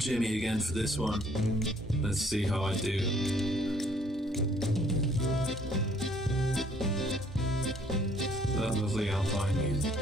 Jimmy again for this one. Let's see how I do. That lovely alpine music.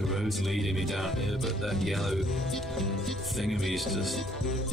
The road's leading me down here, but that yellow thingammy is just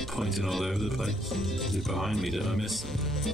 pointing all over the place. Is it behind me? Did I miss something?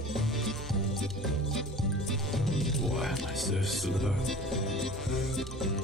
Why am I so slow?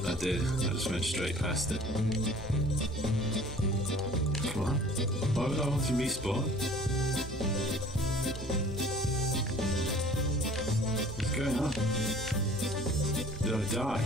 I did. I just went straight past it. Come on. Why would I want to respawn? What's going on? Did I die?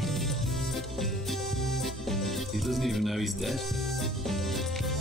Doesn't even know he's dead.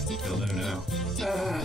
He'll know now. Ah!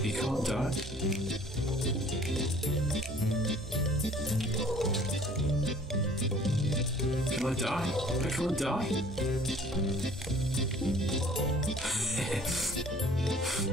He can't die. Can I die? I can't die.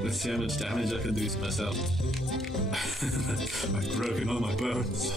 Let's see how much damage I can do to myself. I've broken all my bones.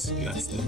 That's disgusting.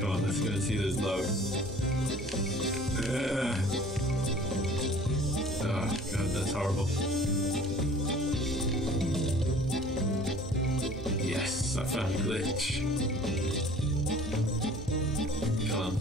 Come on, let's go and see those logs. Ugh. Ah. Oh ah, god, that's horrible. Yes, I found a glitch. Come on.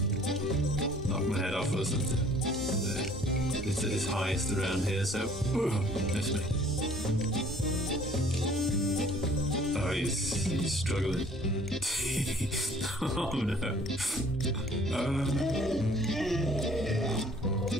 Knock my head off or something. It's at its highest around here, so. Ooh, miss me. He's, he's struggling. oh no. Uh,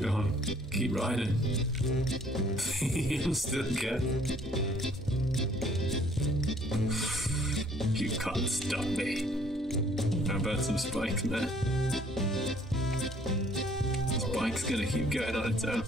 go on, keep riding. I'm still good. You can't stop me. How about some spikes, man? Bike's gonna keep going on its own.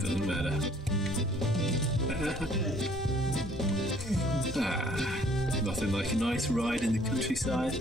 Doesn't matter. ah, nothing like a nice ride in the countryside.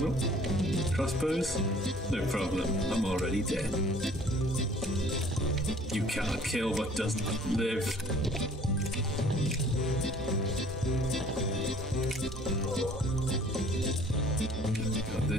Oh, crossbows? No problem, I'm already dead. You cannot kill what does not live.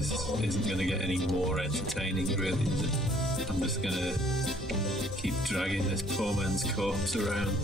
This isn't going to get any more entertaining, really? I'm just going to keep dragging this poor man's corpse around.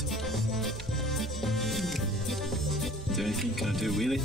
Do anything? Can I do a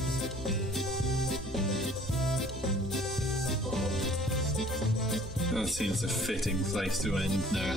seems a fitting place to end now.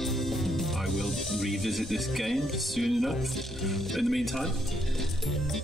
I will revisit this game soon enough. In the meantime,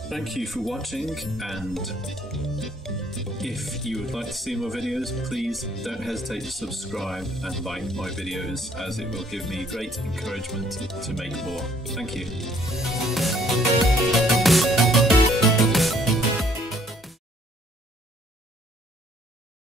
thank you for watching and if you would like to see more videos, please don't hesitate to subscribe and like my videos as it will give me great encouragement to make more. Thank you.